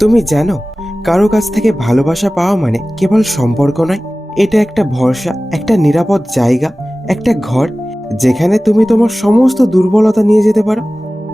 তুমি জানো, কারও কাছ থেকে ভালোবাসা পাওয়া মানে কেবল সম্পর্ক নয়। এটা একটা ভরসা, একটা নিরাপদ জায়গা, একটা ঘর, যেখানে তুমি তোমার সমস্ত দুর্বলতা নিয়ে যেতে পারো।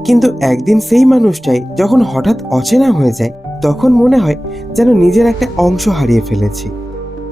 কিন্তু একদিন সেই মানুষটাই যখন হঠাৎ অচেনা হয়ে যায়, তখন মনে হয় যেন নিজের একটা অংশ হারিয়ে ফেলেছি।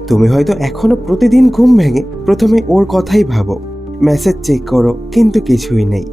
তুমি হয়তো এখনও প্রতিদিন ঘুম ভেঙে প্রথমে ওর কথাই ভাবো, মেসেজ চেক করো, কিন্তু কিছুই নেই।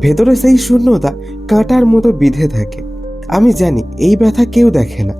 ভেতরে সেই শূন্যতা কাঁটার মতো বিধে থাকে। আমি জানি এই ব্যথা কেউ দেখে না।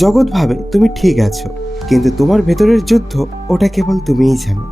জগৎ ভাবে তুমি ঠিক আছো, কিন্তু তোমার ভেতরের যুদ্ধ ওটা কেবল তুমিই জানো।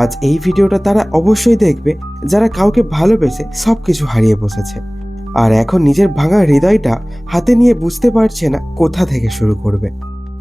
আজ এই ভিডিওটা তারা অবশ্যই দেখবে, যারা কাউকে ভালোবেসে সব কিছু হারিয়ে বসেছে। আর এখন নিজের ভাঙা হৃদয়টা হাতে নিয়ে বুঝতে পারছে না কোথা থেকে শুরু করবে।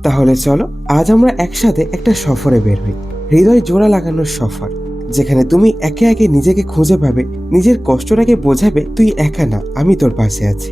তাহলে চলো, আজ আমরা একসাথে একটা সফরে বের হই। হৃদয় জোড়া লাগানোর সফর, যেখানে তুমি একে একে নিজেকে খুঁজে পাবে, নিজের কষ্টটাকে বোঝাবে, তুই একা না, আমি তোর পাশে আছি।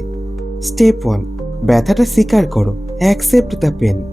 স্টেপ ওয়ান ব্যথাটা স্বীকার করো অ্যাকসেপ্ট দ্য পেন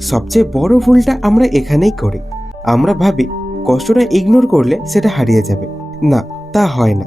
সবচেয়ে বড় ভুলটা আমরা এখানেই করি। আমরা ভাবি, কষ্টটা ইগনোর করলে সেটা হারিয়ে যাবে। না, তা হয় না।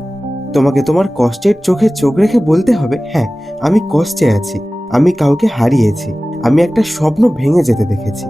তোমাকে তোমার কষ্টের চোখে চোখ রেখে বলতে হবে হ্যাঁ আমি কষ্টে আছি, আমি কাউকে হারিয়েছি, আমি একটা স্বপ্ন ভেঙে যেতে দেখেছি।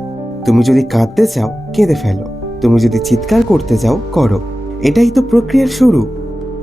তুমি যদি কাঁদতে চাও, কেঁদে ফেলো। তুমি যদি চিৎকার করতে চাও, করো। এটাই তো প্রক্রিয়ার শুরু।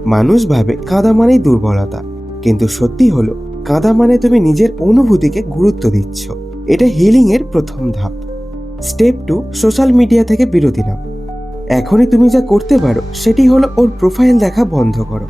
মানুষ ভাবে কাদা মানেই দুর্বলতা, কিন্তু সত্যি হলো কাদা মানে তুমি নিজের অনুভূতিকে গুরুত্ব দিচ্ছ। এটা হিলিং এর প্রথম ধাপ। স্টেপ টু, সোশ্যাল মিডিয়া থেকে বিরতি নাও। এখনই তুমি যা করতে পারো, সেটি হলো ওর প্রোফাইল দেখা বন্ধ করো।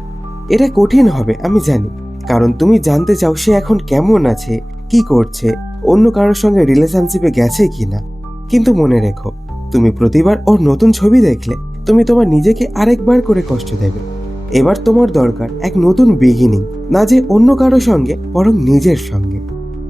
এটা কঠিন হবে, আমি জানি। কারণ তুমি জানতে চাও সে এখন কেমন আছে, কি করছে, অন্য কারোর সঙ্গে রিলেশনশিপে গেছে কি না কিন্তু মনে রেখো, তুমি প্রতিবার ওর নতুন ছবি দেখলে, তুমি তোমার নিজেকে আরেকবার করে কষ্ট দেবে। এবার তোমার দরকার এক নতুন বিগিনিং না যে অন্য কারও সঙ্গে, বরং নিজের সঙ্গে।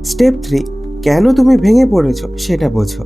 স্টেপ থ্রি কেন তুমি ভেঙে পড়েছো সেটা বোঝো।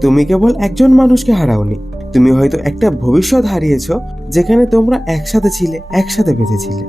তুমি কেবল একজন মানুষকে হারাওনি। তুমি হয়তো একটা ভবিষ্যৎ হারিয়েছ, যেখানে তোমরা একসাথে ছিলে, একসাথে বেঁচেছিলে।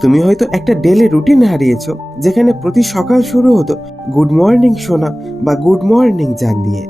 তুমি হয়তো একটা ডেলি রুটিন হারিয়েছ, যেখানে প্রতি সকাল শুরু হতো গুড মর্নিং সোনা বা গুড মর্নিং জান দিয়ে।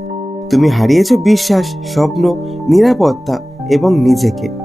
তুমি হারিয়েছ বিশ্বাস, স্বপ্ন, নিরাপত্তা এবং নিজেকে।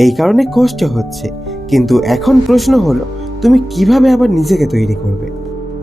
এই কারণে কষ্ট হচ্ছে। কিন্তু এখন প্রশ্ন হলো, তুমি কীভাবে আবার নিজেকে তৈরি করবে?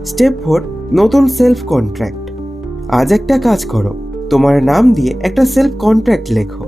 স্টেপ ফোর, নতুন সেলফ কন্ট্রাক্ট আজ একটা কাজ করো, তোমার নাম দিয়ে একটা সেলফ কন্ট্রাক্ট লেখো।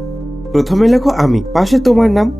প্রথমে লেখো, আমি পাশে তোমার নাম।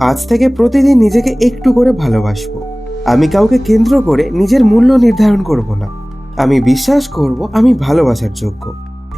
আজ থেকে প্রতিদিন নিজেকে একটু করে ভালোবাসবো। আমি কাউকে কেন্দ্র করে নিজের মূল্য নির্ধারণ করব না। আমি বিশ্বাস করব, আমি ভালোবাসার যোগ্য।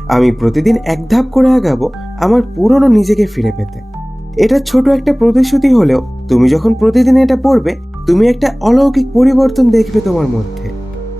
আমি প্রতিদিন এক ধাপ করে আগাবো আমার পুরনো নিজেকে ফিরে পেতে। এটা ছোট একটা প্রতিশ্রুতি হলেও তুমি যখন প্রতিদিন এটা পড়বে, তুমি একটা অলৌকিক পরিবর্তন দেখবে তোমার মধ্যে।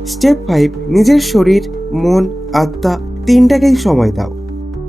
স্টেপ ফাইভ, নিজের শরীর, মন, আত্মা তিনটাকেই সময় দাও।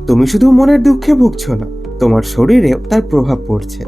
তুমি শুধু মনের দুঃখে ভুগছ না, তোমার শরীরেও তার প্রভাব পড়ছে।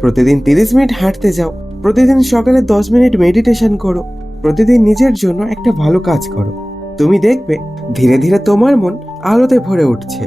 প্রতিদিন তিরিশ মিনিট হাঁটতে যাও, প্রতিদিন সকালে দশ মিনিট মেডিটেশন করো, প্রতিদিন নিজের জন্য একটা ভালো কাজ করো। তুমি দেখবে, ধীরে ধীরে তোমার মন আলোতে ভরে উঠছে।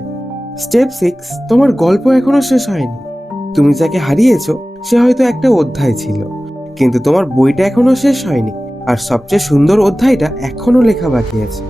স্টেপ সিক্স, তোমার গল্প এখনও শেষ হয়নি। তুমি যাকে হারিয়েছো, সে হয়তো একটা অধ্যায় ছিল। কিন্তু তোমার বইটা এখনও শেষ হয়নি, আর সবচেয়ে সুন্দর অধ্যায়টা এখনও লেখা বাকি আছে।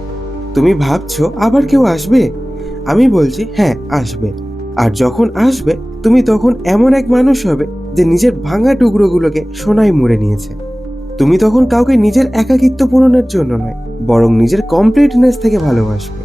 তুমি ভাবছ, আবার কেউ আসবে? আমি বলছি হ্যাঁ আসবে। আর যখন আসবে, তুমি তখন এমন এক মানুষ হবে যে নিজের ভাঙা টুকরোগুলোকে সোনায় মুড়ে নিয়েছে। তুমি তখন কাউকে নিজের একাকিত্ব পূরণের জন্য নয়, বরং নিজের কমপ্লিটনেস থেকে ভালোবাসবে।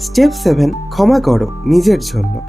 স্টেপ সেভেন ক্ষমা করো নিজের জন্য।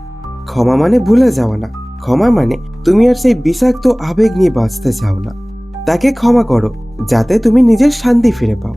ক্ষমা মানে ভুলে যাওয়া না ক্ষমা মানে তুমি আর সেই বিষাক্ত আবেগ নিয়ে বাঁচতে চাও না। তাকে ক্ষমা করো, যাতে তুমি নিজের শান্তি ফিরে পাও।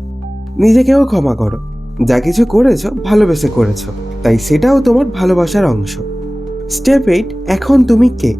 নিজেকেও ক্ষমা করো। যা কিছু করেছ, ভালোবেসে করেছ। তাই সেটাও তোমার ভালোবাসার অংশ। স্টেপ এইট, এখন তুমি কে?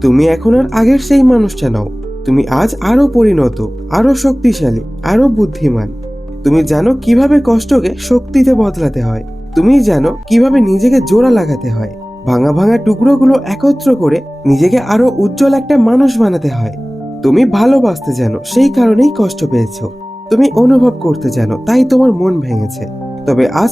তুমি এখন আর আগের সেই মানুষটা নাও। তুমি আজ আরও পরিণত, আরও শক্তিশালী, আরও বুদ্ধিমান। তুমি জানো কীভাবে কষ্টকে শক্তিতে বদলাতে হয়। তুমি জানো কীভাবে নিজেকে জোড়া লাগাতে হয়। ভাঙা ভাঙা টুকরোগুলো একত্র করে নিজেকে আরও উজ্জ্বল একটা মানুষ বানাতে হয়। তুমি ভালোবাসতে জানো, সেই কারণেই কষ্ট পেয়েছ। তুমি অনুভব করতে জানো, তাই তোমার মন ভেঙেছে। তবে আজ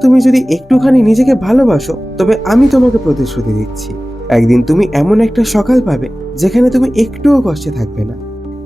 তুমি যদি একটুখানি নিজেকে ভালোবাসো, তবে আমি তোমাকে প্রতিশ্রুতি দিচ্ছি। একদিন তুমি এমন একটা সকাল পাবে, যেখানে তুমি একটুও কষ্টে থাকবে না।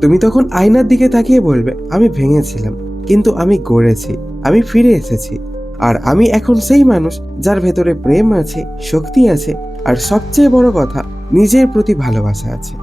তুমি তখন আয়নার দিকে তাকিয়ে বলবে, আমি ভেঙেছিলাম, কিন্তু আমি গড়েছি, আমি ফিরে এসেছি। আর আমি এখন সেই মানুষ, যার ভেতরে প্রেম আছে, শক্তি আছে আর সবচেয়ে বড় কথা, নিজের প্রতি ভালোবাসা আছে।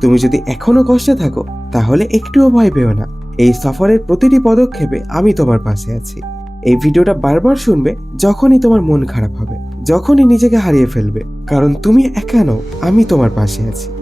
তুমি যদি এখনও কষ্টে থাকো, তাহলে একটুও ভয় পেও না। এই সফরের প্রতিটি পদক্ষেপে আমি তোমার পাশে আছি। এই ভিডিওটা বারবার শুনবে যখনই তোমার মন খারাপ হবে, যখনই নিজেকে হারিয়ে ফেলবে। কারণ তুমি একা নও, আমি তোমার পাশে আছি।